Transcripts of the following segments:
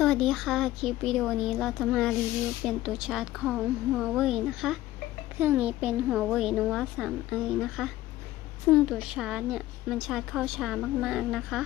สวัสดีค่ะ คลิปวิดีโอนี้เราจะมารีวิวเปลี่ยนตัวชาร์จของ Huawei นะคะ เครื่องนี้เป็น Huawei Nova 3i นะคะ ซึ่งตัวชาร์จเนี่ย มันชาร์จเข้าช้ามากๆนะคะ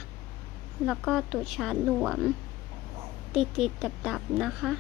แล้วก็ตัวชาร์จหลวม ติดติดดับดับๆนะคะ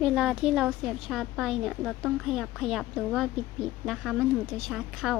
เวลาที่เราเสียบชาร์จไปเนี่ย เราต้องขยับขยับหรือว่าบิดบิดนะคะ มันถึงจะชาร์จเข้า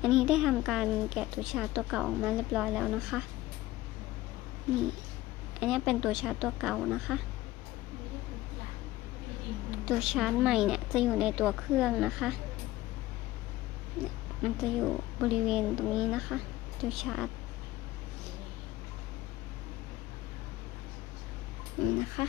อันนี้ได้ทำการแกะตัวชาร์จตัวเก่าออกมาเรียบร้อยแล้วนะคะ นี่ อันนี้เป็นตัวชาร์จตัวเก่านะคะ ตัวชาร์จใหม่เนี่ยจะอยู่ในตัวเครื่องนะคะ มันจะอยู่บริเวณตรงนี้นะคะ ตัวชาร์จนี่นะคะ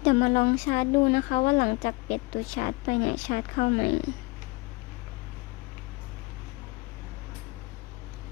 เดี๋ยวมาลองชาร์จดูนะคะ ว่าหลังจากเปลี่ยนตัวชาร์จไปเนี่ยชาร์จเข้าไหม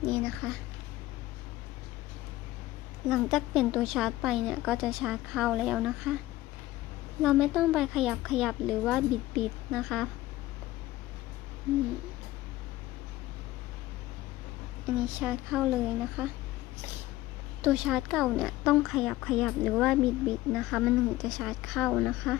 นี่นะคะ หลังจากเปลี่ยนตัวชาร์จไปเนี่ยก็จะชาร์จเข้าแล้วนะคะ เราไม่ต้องไปขยับขยับหรือว่าบิดบิดนะคะอันนี้ชาร์จเข้าเลยนะคะ ตัวชาร์จเก่าเนี่ยต้องขยับขยับหรือว่าบิดบิดนะคะ มันถึงจะชาร์จเข้านะคะ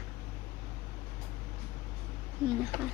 นี่นะคะ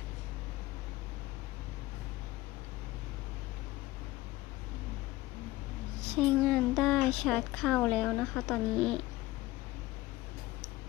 ช้งานได้ชาร์จเข้าแล้วนะคะตอนนี้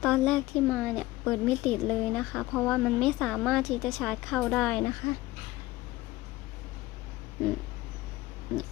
ตอนแรกที่มาเนี่ยเปิดไม่ติดเลยนะคะ เพราะว่ามันไม่สามารถที่จะชาร์จเข้าได้นะคะ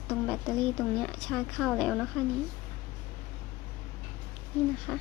ตรงแบตเตอรี่ตรงเนี้ยชาร์จเข้าแล้วนะคะนี้ นี่นะคะ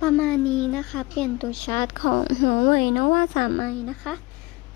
ประมาณนี้นะคะ เปลี่ยนตัวชาร์จของ Huawei Nova 3i นะคะ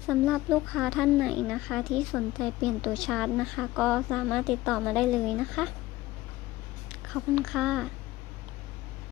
สำหรับลูกค้าท่านไหนนะคะ ที่สนใจเปลี่ยนตัวชาร์จนะคะ ก็สามารถติดต่อมาได้เลยนะคะ ขอบคุณค่ะ